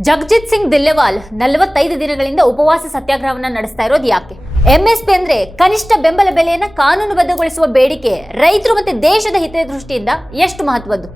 ಜಗಜಿತ್ ಸಿಂಗ್ ದಿಲ್ಲೆವಾಲ್ ನಲವತ್ತೈದು ದಿನಗಳಿಂದ ಉಪವಾಸ ಸತ್ಯಾಗ್ರಹವನ್ನ ನಡೆಸ್ತಾ ಇರೋದು ಯಾಕೆ? ಎಂಎಸ್ಪಿ ಅಂದ್ರೆ ಕನಿಷ್ಠ ಬೆಂಬಲ ಬೆಲೆಯನ್ನ ಕಾನೂನುಬದ್ಧಗೊಳಿಸುವ ಬೇಡಿಕೆ ರೈತರು ಮತ್ತೆ ದೇಶದ ಹಿತದೃಷ್ಟಿಯಿಂದ ಎಷ್ಟು ಮಹತ್ವದ್ದು?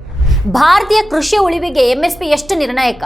ಭಾರತೀಯ ಕೃಷಿ ಉಳಿವಿಗೆ ಎಂಎಸ್ಪಿ ಎಷ್ಟು ನಿರ್ಣಾಯಕ?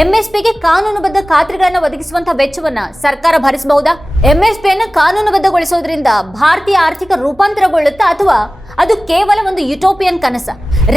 ಎಂಎಸ್ಪಿಗೆ ಕಾನೂನುಬದ್ಧ ಖಾತ್ರಿಗಳನ್ನು ಒದಗಿಸುವಂತಹ ವೆಚ್ಚವನ್ನ ಸರ್ಕಾರ ಭರಿಸಬಹುದಾ? ಎಂಎಸ್ಪಿಯನ್ನು ಕಾನೂನುಬದ್ಧಗೊಳಿಸೋದ್ರಿಂದ ಭಾರತೀಯ ಆರ್ಥಿಕ ರೂಪಾಂತರಗೊಳ್ಳುತ್ತಾ ಅಥವಾ ಅದು ಕೇವಲ ಒಂದು ಯುಟೋಪಿಯನ್ ಕನಸ?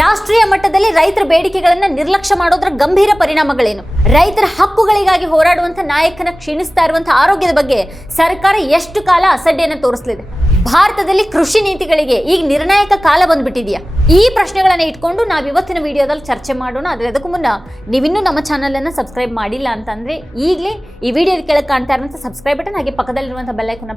ರಾಷ್ಟ್ರೀಯ ಮಟ್ಟದಲ್ಲಿ ರೈತರ ಬೇಡಿಕೆಗಳನ್ನು ನಿರ್ಲಕ್ಷ್ಯ ಮಾಡೋದ್ರ ಗಂಭೀರ ಪರಿಣಾಮಗಳೇನು? ರೈತರ ಹಕ್ಕುಗಳಿಗಾಗಿ ಹೋರಾಡುವಂತ ನಾಯಕನ ಕ್ಷೀಣಿಸ್ತಾ ಇರುವಂತಹ ಆರೋಗ್ಯದ ಬಗ್ಗೆ ಸರ್ಕಾರ ಎಷ್ಟು ಕಾಲ ಅಸಡ್ಡೆಯನ್ನು ತೋರಿಸಲಿದೆ? ಭಾರತದಲ್ಲಿ ಕೃಷಿ ನೀತಿಗಳಿಗೆ ಈಗ ನಿರ್ಣಾಯಕ ಕಾಲ ಬಂದ್ಬಿಟ್ಟಿದೆಯಾ? ಈ ಪ್ರಶ್ನೆಗಳನ್ನ ಇಟ್ಕೊಂಡು ನಾವು ಇವತ್ತಿನ ವಿಡಿಯೋದಲ್ಲಿ ಚರ್ಚೆ ಮಾಡೋಣ. ಆದರೆ ಅದಕ್ಕೂ ಮುನ್ನ ನೀವಿನ್ನೂ ನಮ್ಮ ಚಾನಲ್ ಅನ್ನ ಸಬ್ಸ್ಕ್ರೈಬ್ ಮಾಡಿಲ್ಲ ಅಂತಂದ್ರೆ ಈಗಲೇ ಈ ವಿಡಿಯೋ ಕೆಳಗೆ ಕಾಣ್ತಾ ಇರುವಂಥ ಸಬ್ಸ್ಕ್ರೈಬ್ ಬಟನ್ ಹಾಗೆ ಪಕ್ಕದಲ್ಲಿರುವಂಥ ಬೆಲ್ಲೈಕನ್ನು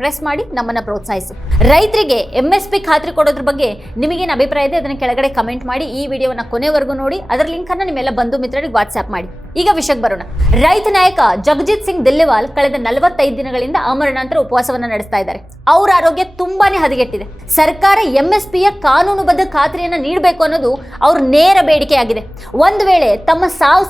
ಪ್ರೆಸ್ ಮಾಡಿ ನಮ್ಮನ್ನ ಪ್ರೋತ್ಸಾಹಿಸಿ. ರೈತರಿಗೆ ಎಂ ಎಸ್ ಪಿ ಖಾತ್ರಿ ಕೊಡೋದ್ರ ಬಗ್ಗೆ ನಿಮಗೇನು ಅಭಿಪ್ರಾಯ ಇದೆ ಅದನ್ನ ಕೆಳಗಡೆ ಕಮೆಂಟ್ ಮಾಡಿ ಈ ವಿಡಿಯೋವನ್ನ ಕೊನೆವರೆಗೂ ನೋಡಿ. ಅದರ ಲಿಂಕ್ ಅನ್ನ ನಿಮ್ಮೆಲ್ಲ ಬಂಧು ಮಿತ್ರರಿಗೆ ವಾಟ್ಸ್ಆಪ್ ಮಾಡಿ. ಈಗ ವಿಷಯಕ್ಕೆ ಬರೋಣ. ರೈತ ನಾಯಕ ಜಗಜಿತ್ ಸಿಂಗ್ ದಿಲ್ಲಿವಾಲ್ ಕಳೆದ ನಲವತ್ತೈದು ದಿನಗಳಿಂದ ಅಮರಣಾಂತರ ಉಪವಾಸವನ್ನ ನಡೆಸ್ತಾ ಇದ್ದಾರೆ. ಅವರ ಆರೋಗ್ಯ ತುಂಬಾನೇ ಹದಗೆಟ್ಟಿದೆ. ಸರ್ಕಾರ ಎಂಎಸ್ಪಿಯ ಕಾನೂನುಬದ್ಧ ಖಾತ್ರಿಯನ್ನ ನೀಡಬೇಕು ಅನ್ನೋದು ಅವ್ರ ನೇರ ಬೇಡಿಕೆಯಾಗಿದೆ ಒಂದು ವೇಳೆ ತಮ್ಮ ಸಾವು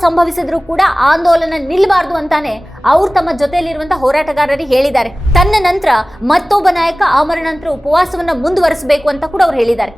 ಸಂಭವಿಸಿದ್ರು ಕೂಡ ಆಂದೋಲನ ನಿಲ್ಲಬಾರ್ದು ಅಂತಾನೆ ಅವ್ರು ತಮ್ಮ ಜೊತೆಯಲ್ಲಿರುವಂತಹ ಹೋರಾಟಗಾರರಿಗೆ ಹೇಳಿದ್ದಾರೆ. ತನ್ನ ನಂತರ ಮತ್ತೊಬ್ಬ ನಾಯಕ ಆಮರಣಾಂತರ ಉಪವಾಸವನ್ನ ಮುಂದುವರಿಸಬೇಕು ಅಂತ ಕೂಡ ಅವ್ರು ಹೇಳಿದ್ದಾರೆ.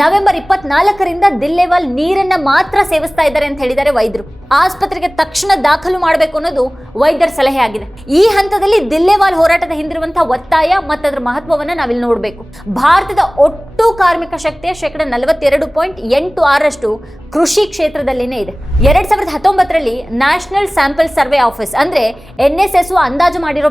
ನವೆಂಬರ್ ಇಪ್ಪತ್ನಾಲ್ಕರಿಂದ ದಿಲ್ಲೆವಾಲ್ ನೀರನ್ನ ಮಾತ್ರ ಸೇವಿಸ್ತಾ ಇದ್ದಾರೆ ಅಂತ ಹೇಳಿದ್ದಾರೆ ವೈದ್ಯರು. ಆಸ್ಪತ್ರೆಗೆ ತಕ್ಷಣ ದಾಖಲು ಮಾಡಬೇಕು ಅನ್ನೋದು ವೈದ್ಯರ ಸಲಹೆ ಆಗಿದೆ ಈ ಹಂತದಲ್ಲಿ ದಿಲ್ಲೆವಾಲ್ ಹೋರಾಟದ ಹಿಂದಿರುವಂತಹ ಒತ್ತಾಯ ಮತ್ತು ಅದರ ಮಹತ್ವವನ್ನು ನಾವಿಲ್ಲಿ ನೋಡಬೇಕು. ಭಾರತದ ಒಟ್ಟು ಕಾರ್ಮಿಕ ಶಕ್ತಿಯ ಶೇಕಡ ನಲವತ್ತೆರಡು ಪಾಯಿಂಟ್ ಎಂಟು ಆರಷ್ಟು ಕೃಷಿ ಕ್ಷೇತ್ರದಲ್ಲಿನೇ ಇದೆ. ಎರಡ್ ಸಾವಿರದ ಹತ್ತೊಂಬತ್ತರಲ್ಲಿ ನ್ಯಾಷನಲ್ ಸ್ಯಾಂಪಲ್ ಸರ್ವೆ ಆಫೀಸ್ ಅಂದ್ರೆ ಎನ್ ಅಂದಾಜು ಮಾಡಿರೋ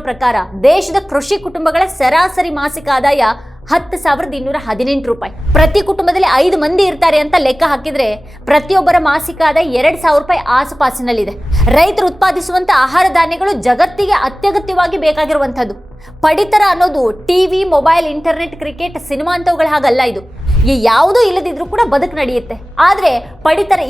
ಪ್ರಕಾರ ದೇಶದ ಕೃಷಿ ಕುಟುಂಬಗಳ ಸರಾಸರಿ ಮಾಸಿಕ ಆದಾಯ ಹತ್ತು ಸಾವಿರದ ಇನ್ನೂರ ಹದಿನೆಂಟು ರೂಪಾಯಿ. ಪ್ರತಿ ಕುಟುಂಬದಲ್ಲಿ ಐದು ಮಂದಿ ಇರ್ತಾರೆ ಅಂತ ಲೆಕ್ಕ ಹಾಕಿದ್ರೆ ಪ್ರತಿಯೊಬ್ಬರ ಮಾಸಿಕ ಆದ ಎರಡು ಸಾವಿರ ರೂಪಾಯಿ ಆಸುಪಾಸಿನಲ್ಲಿದೆ. ರೈತರು ಉತ್ಪಾದಿಸುವಂಥ ಆಹಾರ ಧಾನ್ಯಗಳು ಜಗತ್ತಿಗೆ ಅತ್ಯಗತ್ಯವಾಗಿ ಬೇಕಾಗಿರುವಂಥದ್ದು. ಪಡಿತರ ಅನ್ನೋದು TV mobile, internet, cricket, cinema ಅಂತವುಗಳ ಹಾಗಲ್ಲ ಇದು. ಈ ಯಾವುದೂ ಇಲ್ಲದಿದ್ರೂ ಕೂಡ ಬದುಕು ನಡೆಯುತ್ತೆ. ಆದರೆ ಪಡಿತರ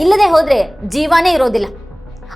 ಇಲ್ಲದೆ ಹೋದರೆ ಜೀವನೇ ಇರೋದಿಲ್ಲ.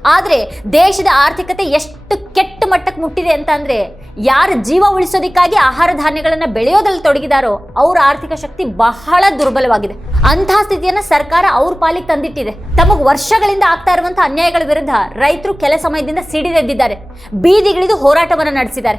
ಆದರೆ ದೇಶದ ಆರ್ಥಿಕತೆ ಎಷ್ಟು ಕೆಟ್ಟ ಮಟ್ಟಕ್ಕೆ ಮುಟ್ಟಿದೆ ಅಂತ ಅಂದ್ರೆ ಯಾರು ಜೀವ ಉಳಿಸೋದಕ್ಕಾಗಿ ಆಹಾರ ಧಾನ್ಯಗಳನ್ನ ಬೆಳೆಯೋದ್ರಲ್ಲಿ ತೊಡಗಿದಾರೋ ಅವ್ರ ಆರ್ಥಿಕ ಶಕ್ತಿ ಬಹಳ ದುರ್ಬಲವಾಗಿದೆ. ಅಂತಹ ಸ್ಥಿತಿಯನ್ನ ಸರ್ಕಾರ ಅವ್ರ ಪಾಲಿಗೆ ತಂದಿಟ್ಟಿದೆ. ತಮಗೆ ವರ್ಷಗಳಿಂದ ಆಗ್ತಾ ಇರುವಂತಹ ಅನ್ಯಾಯಗಳ ವಿರುದ್ಧ ರೈತರು ಕೆಲ ಸಮಯದಿಂದ ಸಿಡಿದೆದ್ದಿದ್ದಾರೆ. ಬೀದಿಗಿಳಿದು ಹೋರಾಟವನ್ನು ನಡೆಸಿದ್ದಾರೆ.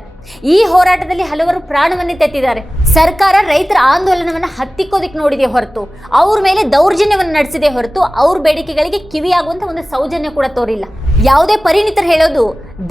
ಈ ಹೋರಾಟದಲ್ಲಿ ಹಲವರು ಪ್ರಾಣವನ್ನೇ ತೆತ್ತಿದ್ದಾರೆ. ಸರ್ಕಾರ ರೈತರ ಆಂದೋಲನವನ್ನು ಹತ್ತಿಕ್ಕೋದಿಕ್ಕೆ ನೋಡಿದೆ ಹೊರತು, ಅವ್ರ ಮೇಲೆ ದೌರ್ಜನ್ಯವನ್ನು ನಡೆಸಿದೆ ಹೊರತು ಅವ್ರ ಬೇಡಿಕೆಗಳಿಗೆ ಕಿವಿಯಾಗುವಂತ ಒಂದು ಸೌಜನ್ಯ ಕೂಡ ತೋರಿಲ್ಲ. ಯಾವುದೇ ಪರಿಣಿತರು ಹೇಳೋದು,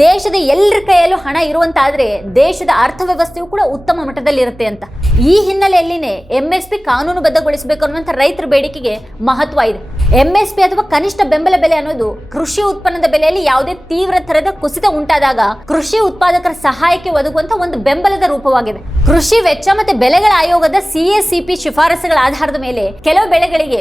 ದೇಶದ ಎಲ್ಲರ ಕೈಯಲ್ಲೂ ಹಣ ಇರುವಂತಾದ್ರೆ ದೇಶದ ಅರ್ಥವ್ಯವಸ್ಥೆಯು ಕೂಡ ಉತ್ತಮ ಮಟ್ಟದಲ್ಲಿರುತ್ತೆ ಅಂತ. ಈ ಹಿನ್ನೆಲೆಯಲ್ಲಿನೇ ಎಂ ಎಸ್ ಪಿ ಕಾನೂನುಬದ್ಧಗೊಳಿಸಬೇಕು ಅನ್ನುವಂಥ ರೈತರ ಬೇಡಿಕೆಗೆ ಮಹತ್ವ ಇದೆ. ಎಂ ಎಸ್ ಪಿ ಅಥವಾ ಕನಿಷ್ಠ ಬೆಂಬಲ ಬೆಲೆ ಅನ್ನೋದು ಕೃಷಿ ಉತ್ಪನ್ನದ ಬೆಲೆಯಲ್ಲಿ ಯಾವುದೇ ತೀವ್ರ ತರದ ಕುಸಿತ ಉಂಟಾದಾಗ ಕೃಷಿ ಉತ್ಪಾದಕರ ಸಹಾಯಕ್ಕೆ ಒದಗುವಂತ ಒಂದು ಬೆಂಬಲದ ರೂಪವಾಗಿದೆ. ಕೃಷಿ ವೆಚ್ಚ ಮತ್ತೆ ಬೆಲೆಗಳ ಆಯೋಗದ ಸಿಎಸಿಪಿ ಶಿಫಾರಸುಗಳ ಆಧಾರದ ಮೇಲೆ ಕೆಲವು ಬೆಳೆಗಳಿಗೆ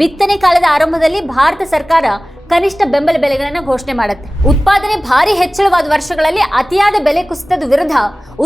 ಬಿತ್ತನೆ ಕಾಲದ ಆರಂಭದಲ್ಲಿ ಭಾರತ ಸರ್ಕಾರ ಕನಿಷ್ಠ ಬೆಂಬಲ ಬೆಲೆಗಳನ್ನು ಘೋಷಣೆ ಮಾಡುತ್ತೆ. ಉತ್ಪಾದನೆ ಭಾರಿ ಹೆಚ್ಚಳವಾದ ವರ್ಷಗಳಲ್ಲಿ ಅತಿಯಾದ ಬೆಲೆ ಕುಸಿತದ ವಿರುದ್ಧ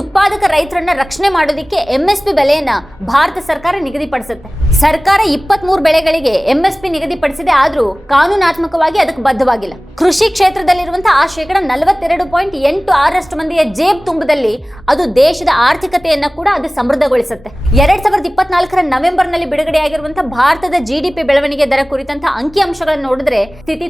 ಉತ್ಪಾದಕ ರೈತರನ್ನ ರಕ್ಷಣೆ ಮಾಡೋದಕ್ಕೆ ಎಂಎಸ್ಪಿ ಬೆಲೆಯನ್ನ ಭಾರತ ಸರ್ಕಾರ ನಿಗದಿಪಡಿಸುತ್ತೆ. ಸರ್ಕಾರ ಇಪ್ಪತ್ತ್ ಮೂರು ಬೆಳೆಗಳಿಗೆ ಎಂಎಸ್ಪಿ ನಿಗದಿಪಡಿಸಿದೆ ಆದರೂ ಕಾನೂನಾತ್ಮಕವಾಗಿ ಅದಕ್ಕೆ ಬದ್ಧವಾಗಿಲ್ಲ. ಕೃಷಿ ಕ್ಷೇತ್ರದಲ್ಲಿರುವಂತಹ ಆ ಶೇಕಡ ನಲವತ್ತೆರಡು ಪಾಯಿಂಟ್ ಎಂಟು ಆರಷ್ಟು ಮಂದಿಯ ಜೇಬ್ ತುಂಬದಲ್ಲಿ ಅದು ದೇಶದ ಆರ್ಥಿಕತೆಯನ್ನ ಕೂಡ ಅದು ಸಮೃದ್ಧಗೊಳಿಸುತ್ತೆ. ಎರಡ್ ಸಾವಿರದ ಇಪ್ಪತ್ನಾಲ್ಕರ ನವೆಂಬರ್ನಲ್ಲಿ ಬಿಡುಗಡೆಯಾಗಿರುವಂತಹ ಭಾರತದ ಜಿಡಿಪಿ ಬೆಳವಣಿಗೆ ದರ ಕುರಿತಂತಹ ಅಂಕಿಅಂಶಗಳನ್ನು ನೋಡಿದ್ರೆ ಸ್ಥಿತಿ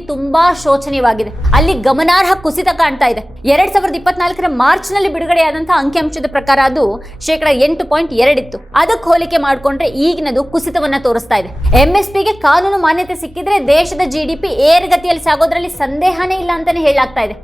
ತುಂಬಾ ಶೋಚನೀಯವಾಗಿದೆ. ಅಲ್ಲಿ ಗಮನಾರ್ಹ ಕುಸಿತ ಕಾಣ್ತಾ ಇದೆ. ಎರಡ್ ಸಾವಿರದ ಇಪ್ಪತ್ನಾಲ್ಕರ ಮಾರ್ಚ್ನಲ್ಲಿ ಬಿಡುಗಡೆಯಾದಂತಹ ಅಂಕಿಅಂಶದ ಪ್ರಕಾರ ಅದು ಶೇಕಡ ಎಂಟು ಪಾಯಿಂಟ್ ಎರಡಿತ್ತು ಅದಕ್ಕೆ ಹೋಲಿಕೆ ಮಾಡಿಕೊಂಡ್ರೆ ಈಗಿನದು ಕುಸಿತವನ್ನ ತೋರಿಸ್ತಾ ಇದೆ. ಎಂಎಸ್ಪಿಗೆ ಕಾನೂನು ಮಾನ್ಯತೆ ಸಿಕ್ಕಿದ್ರೆ ದೇಶದ ಜಿಡಿಪಿ ಏರ್ಗತಿಯಲ್ಲಿ ಸಾಗೋದ್ರಲ್ಲಿ ಸಂದೇಹನೇ ಇಲ್ಲ ಅಂತಾನೆ ಹೇಳಾಗ್ತಾ ಇದೆ.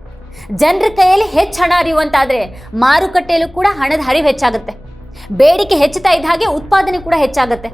ಜನರ ಕೈಯಲ್ಲಿ ಹೆಚ್ಚು ಹಣ ಹರಿಯುವಂತಾದ್ರೆ ಮಾರುಕಟ್ಟೆಯಲ್ಲೂ ಕೂಡ ಹಣದ ಹರಿವು ಹೆಚ್ಚಾಗುತ್ತೆ. ಬೇಡಿಕೆ ಹೆಚ್ಚುತ್ತಾ ಇದ್ದ ಹಾಗೆ ಉತ್ಪಾದನೆ ಕೂಡ ಹೆಚ್ಚಾಗುತ್ತೆ.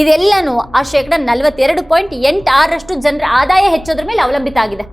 ಇದೆಲ್ಲನೂ ಆ ಶೇಕಡ ನಲವತ್ತೆರಡು ಪಾಯಿಂಟ್ ಎಂಟು ಆರರಷ್ಟು ಜನರ ಆದಾಯ ಹೆಚ್ಚೋದ್ರ ಮೇಲೆ ಅವಲಂಬಿತ ಆಗಿದೆ.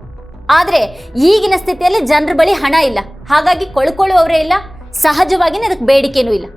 ಆದರೆ ಈಗಿನ ಸ್ಥಿತಿಯಲ್ಲಿ ಜನರ ಬಳಿ ಹಣ ಇಲ್ಲ. ಹಾಗಾಗಿ ಕೊಳ್ಕೊಳ್ಳುವವರೇ ಇಲ್ಲ, ಸಹಜವಾಗಿನೇ ಅದಕ್ಕೆ ಬೇಡಿಕೆನೂ ಇಲ್ಲ.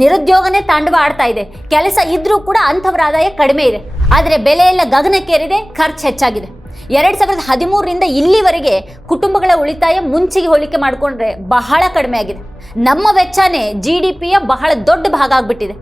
ನಿರುದ್ಯೋಗನೇ ತಾಂಡವ ಆಡ್ತಾ ಇದೆ. ಕೆಲಸ ಇದ್ರೂ ಕೂಡ ಅಂಥವರ ಆದಾಯ ಕಡಿಮೆ ಇದೆ. ಆದರೆ ಬೆಲೆ ಎಲ್ಲ ಗಗನಕ್ಕೇರಿದೆ, ಖರ್ಚು ಹೆಚ್ಚಾಗಿದೆ. ಎರಡ್ ಸಾವಿರದ ಹದಿಮೂರರಿಂದ ಇಲ್ಲಿವರೆಗೆ ಕುಟುಂಬಗಳ ಉಳಿತಾಯ ಮುಂಚೆಗೆ ಹೋಲಿಕೆ ಮಾಡಿಕೊಂಡ್ರೆ ಬಹಳ ಕಡಿಮೆ ಆಗಿದೆ. ನಮ್ಮ ವೆಚ್ಚನೇ ಜಿ ಡಿ ಪಿಯ ಬಹಳ ದೊಡ್ಡ ಭಾಗ ಆಗಿಬಿಟ್ಟಿದೆ.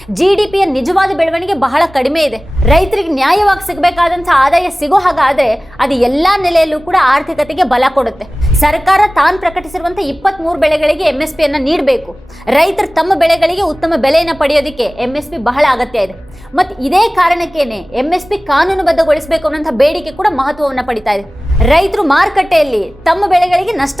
ಜಿ ಡಿ ಪಿಯ ನಿಜವಾದ ಬೆಳವಣಿಗೆ ಬಹಳ ಕಡಿಮೆ ಇದೆ. ರೈತರಿಗೆ ನ್ಯಾಯವಾಗಿ ಸಿಗಬೇಕಾದಂಥ ಆದಾಯ ಸಿಗೋ ಹಾಗಾದರೆ ಅದು ಎಲ್ಲ ನೆಲೆಯಲ್ಲೂ ಕೂಡ ಆರ್ಥಿಕತೆಗೆ ಬಲ ಕೊಡುತ್ತೆ. ಸರ್ಕಾರ ತಾನು ಪ್ರಕಟಿಸಿರುವಂಥ ಇಪ್ಪತ್ತ್ಮೂರು ಬೆಳೆಗಳಿಗೆ ಎಂ ಎಸ್ ಪಿಯನ್ನು ನೀಡಬೇಕು. ರೈತರು ತಮ್ಮ ಬೆಳೆಗಳಿಗೆ ಉತ್ತಮ ಬೆಲೆಯನ್ನು ಪಡೆಯೋದಕ್ಕೆ ಎಂ ಎಸ್ ಪಿ ಬಹಳ ಅಗತ್ಯ ಇದೆ. ಮತ್ತು ಇದೇ ಕಾರಣಕ್ಕೇನೆ ಎಂ ಎಸ್ ಪಿ ಕಾನೂನುಬದ್ಧಗೊಳಿಸಬೇಕು ಅನ್ನೋಂಥ ಬೇಡಿಕೆ ಕೂಡ ಮಹತ್ವವನ್ನು ಪಡಿತಾ ಇದೆ. ರೈತರು ಮಾರುಕಟ್ಟೆಯಲ್ಲಿ ತಮ್ಮ ಬೆಳೆಗಳಿಗೆ ನಷ್ಟ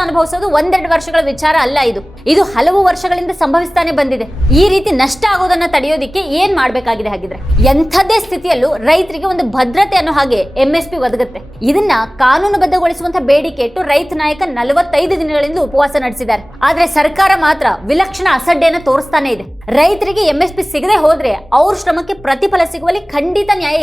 ಅನುಭವಿಸೋದು ಒಂದೆರಡು ವರ್ಷಗಳ ವಿಚಾರ ಅಲ್ಲ ಇದು. ಇದು ಹಲವು ವರ್ಷಗಳಿಂದ ಸಂಭವಿಸ್ತಾನೆ ಬಂದಿದೆ. ಈ ರೀತಿ ನಷ್ಟ ಆಗೋದನ್ನ ತಡೆಯೋದಿಕ್ಕೆ ಏನ್ ಮಾಡಬೇಕಾಗಿದೆ ಹಾಗಿದ್ರೆ? ಎಂಥದ್ದೇ ಸ್ಥಿತಿಯಲ್ಲೂ ರೈತರಿಗೆ ಒಂದು ಭದ್ರತೆ ಅನ್ನೋ ಹಾಗೆ ಎಂ ಎಸ್ ಪಿ ಒದಗುತ್ತೆ. ಇದನ್ನ ಕಾನೂನುಬದ್ಧಗೊಳಿಸುವಂತಹ ಬೇಡಿಕೆ ಇಟ್ಟು ರೈತ ನಾಯಕ ನಲವತ್ತೈದು ದಿನಗಳಿಂದ ಉಪವಾಸ ನಡೆಸಿದ್ದಾರೆ. ಆದ್ರೆ ಸರ್ಕಾರ ಮಾತ್ರ ವಿಲಕ್ಷಣ ಅಸಡ್ಡೆಯನ್ನು ತೋರಿಸ್ತಾನೆ ಇದೆ. ರೈತರಿಗೆ ಎಂ ಎಸ್ ಪಿ ಸಿಗದೆ ಹೋದ್ರೆ ಅವ್ರ ಶ್ರಮಕ್ಕೆ ಪ್ರತಿಫಲ ಸಿಗುವಲ್ಲಿ ಖಂಡಿತ ನ್ಯಾಯ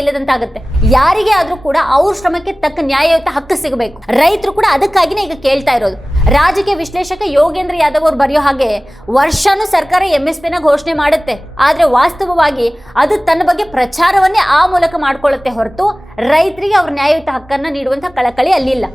ಇಲ್ಲದಂತಾಗುತ್ತೆ. ಯಾರಿಗೆ ಆದ್ರೂ ಕೂಡ ಅವ್ರ ಶ್ರಮಕ್ಕೆ ತಕ್ಕ ನ್ಯಾಯಯುತ ಹಕ್ಕು ಸಿಗಬೇಕು. ರೈತರು ಕೂಡ ಅದಕ್ಕಾಗಿನೇ ಈಗ ಕೇಳ್ತಾ ಇರೋದು. ರಾಜಕೀಯ ವಿಶ್ಲೇಷಕ ಯೋಗೇಂದ್ರ ಯಾದವ್ ಅವರು ಬರೆಯೋ ಹಾಗೆ ವರ್ಷಾನು ಸರ್ಕಾರ ಎಂ ಎಸ್ ಪಿನ ಘೋಷಣೆ ಮಾಡುತ್ತೆ. ಆದ್ರೆ ವಾಸ್ತವವಾಗಿ ಅದು ತನ್ನ ಬಗ್ಗೆ ಪ್ರಚಾರವನ್ನೇ ಆ ಮೂಲಕ ಮಾಡ್ಕೊಳ್ಳುತ್ತೆ ಹೊರತು ರೈತರಿಗೆ ಅವ್ರ ನ್ಯಾಯಯುತ ಹಕ್ಕನ್ನ ನೀಡುವಂತ ಕಳಕಳಿ ಅಲ್ಲಿಲ್ಲ.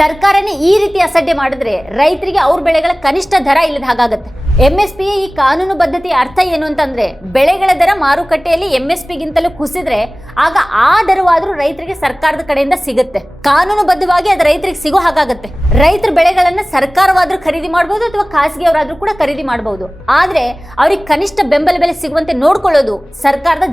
ಸರ್ಕಾರನೇ ಈ ರೀತಿ ಅಸಡ್ಡೆ ಮಾಡಿದ್ರೆ ರೈತರಿಗೆ ಅವ್ರ ಬೆಳೆಗಳ ಕನಿಷ್ಠ ದರ ಇಲ್ಲದ ಹಾಗಾಗುತ್ತೆ. ಎಂ ಎಸ್ ಪಿ ಈ ಕಾನೂನು ಬದ್ಧತೆಯ ಅರ್ಥ ಏನು ಅಂತಂದ್ರೆ, ಬೆಳೆಗಳ ದರ ಮಾರುಕಟ್ಟೆಯಲ್ಲಿ ಎಂ ಎಸ್ ಪಿಗಿಂತಲೂ ಕುಸಿದ್ರೆ, ಆಗ ಆ ದರವಾದರೂ ರೈತರಿಗೆ ಸರ್ಕಾರದ ಕಡೆಯಿಂದ ಸಿಗುತ್ತೆ. ಕಾನೂನುಬದ್ಧವಾಗಿ ಅದು ರೈತರಿಗೆ ಸಿಗೋ ಹಾಗಾಗುತ್ತೆ. ರೈತರ ಬೆಳೆಗಳನ್ನ ಸರ್ಕಾರವಾದ್ರೂ ಖರೀದಿ ಮಾಡಬಹುದು ಅಥವಾ ಖಾಸಗಿಯವರಾದ್ರೂ ಕೂಡ ಖರೀದಿ ಮಾಡಬಹುದು ಆದ್ರೆ, ಅವ್ರಿಗೆ ಕನಿಷ್ಠ ಬೆಂಬಲ ಬೆಲೆ ಸಿಗುವಂತೆ ನೋಡ್ಕೊಳ್ಳೋದು ಸರ್ಕಾರದ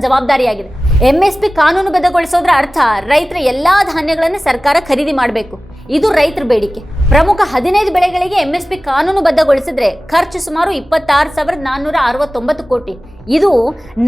ಜವಾಬ್ದಾರಿಯಾಗಿದೆ. ಎಂ ಎಸ್ ಪಿ ಕಾನೂನುಬದ್ಧಗೊಳಿಸೋದ್ರ ಅರ್ಥ ರೈತರ ಎಲ್ಲಾ ಧಾನ್ಯಗಳನ್ನು ಸರ್ಕಾರ ಖರೀದಿ ಮಾಡಬೇಕು. ಇದು ರೈತರ ಬೇಡಿಕೆ. ಪ್ರಮುಖ ಹದಿನೈದು ಬೆಳೆಗಳಿಗೆ ಎಂ ಎಸ್ ಪಿ ಕಾನೂನುಬದ್ಧಗೊಳಿಸಿದ್ರೆ ಖರ್ಚು ಸುಮಾರು ಇಪ್ಪತ್ತಾರು ಸಾವಿರದ ನಾನ್ನೂರ ಅರವತ್ತೊಂಬತ್ತು ಕೋಟಿ. ಇದು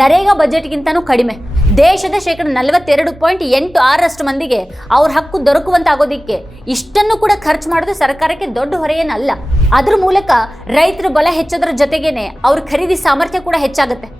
ನರೇಗಾ ಬಜೆಟ್ಗಿಂತನೂ ಕಡಿಮೆ. ದೇಶದ ಶೇಕಡ ನಲವತ್ತೆರಡು ಪಾಯಿಂಟ್ ಎಂಟು ಆರರಷ್ಟು ಮಂದಿಗೆ ಅವ್ರ ಹಕ್ಕು ದೊರಕುವಂತಾಗೋದಿಕ್ಕೆ ಇಷ್ಟನ್ನು ಕೂಡ ಖರ್ಚು ಮಾಡೋದು ಸರ್ಕಾರಕ್ಕೆ ದೊಡ್ಡ ಹೊರೆಯೇನಲ್ಲ. ಅದ್ರ ಮೂಲಕ ರೈತರ ಬಲ ಹೆಚ್ಚೋದ್ರ ಜೊತೆಗೇನೆ ಅವ್ರ ಖರೀದಿ ಸಾಮರ್ಥ್ಯ ಕೂಡ ಹೆಚ್ಚಾಗುತ್ತೆ.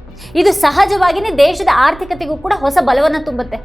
ಇದು ಸಹಜವಾಗಿಯೇ ದೇಶದ ಆರ್ಥಿಕತೆಗೂ ಕೂಡ ಹೊಸ ಬಲವನ್ನು ತುಂಬುತ್ತೆ.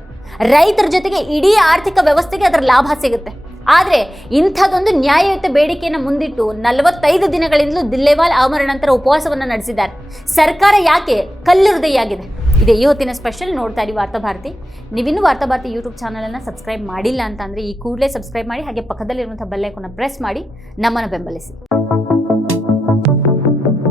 ರೈತರ ಜೊತೆಗೆ ಇಡೀ ಆರ್ಥಿಕ ವ್ಯವಸ್ಥೆಗೆ ಅದರ ಲಾಭ ಸಿಗುತ್ತೆ. ಆದರೆ ಇಂಥದ್ದೊಂದು ನ್ಯಾಯಯುತ ಬೇಡಿಕೆಯನ್ನು ಮುಂದಿಟ್ಟು ನಲವತ್ತೈದು ದಿನಗಳಿಂದಲೂ ದಿಲ್ಲೇವಾಲ್ ಆಮರಣ ನಂತರ ಉಪವಾಸವನ್ನು ನಡೆಸಿದ್ದಾರೆ. ಸರ್ಕಾರ ಯಾಕೆ ಕಲ್ಲು ಹೃದಯಾಗಿದೆ ಇದೆ ಈ ಹೊತ್ತಿನ ಸ್ಪೆಷಲ್ ನೋಡ್ತಾ ಇರಿ ವಾರ್ತಾಭಾರತಿ ನೀವಿನ್ನೂ ವಾರ್ತಾಭಾರತಿ ಯೂಟ್ಯೂಬ್ ಚಾನಲನ್ನು ಸಬ್ಸ್ಕ್ರೈಬ್ ಮಾಡಿಲ್ಲ ಅಂತ ಅಂದರೆ ಈ ಕೂಡಲೇ ಸಬ್ಸ್ಕ್ರೈಬ್ ಮಾಡಿ, ಹಾಗೆ ಪಕ್ಕದಲ್ಲಿರುವಂಥ ಬೆಲ್ಲೈಕನ್ನು ಪ್ರೆಸ್ ಮಾಡಿ, ನಮ್ಮನ್ನು ಬೆಂಬಲಿಸಿ.